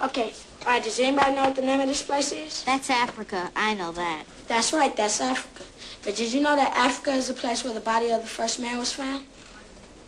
Okay, all right, does anybody know what the name of this place is? That's Africa. I know that. That's right, that's Africa. But did you know that Africa is the place where the body of the first man was found?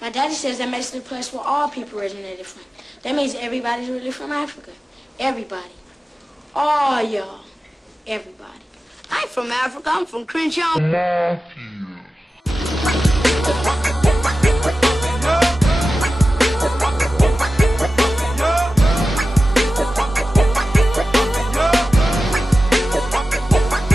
My daddy says that makes it the place where all people originated from. That means everybody's really from Africa. Everybody. All y'all. Everybody. I'm from Africa. I'm from Crenshaw.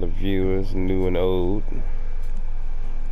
The viewers, new and old.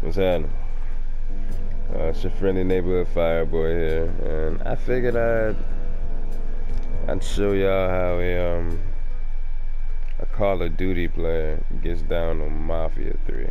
What's happening? Uh, it's your friendly neighborhood fireboi here, and I figured I'd I'd show y'all how a um a Call of Duty player gets down on Mafia 3.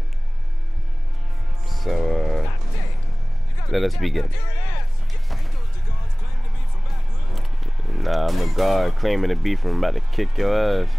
So uh, let us begin. Nah, I'm a guard claiming to be from about to kick your ass.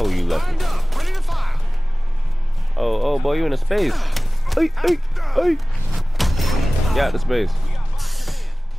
Oh, you left me. Oh, oh, boy, you in a space. Hey, hey, hey. Yeah, the space.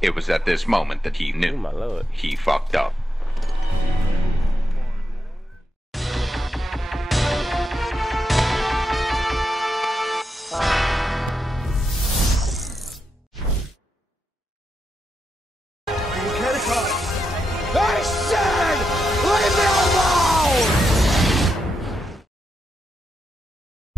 It was at this moment that he Oh knew my lord. he fucked up.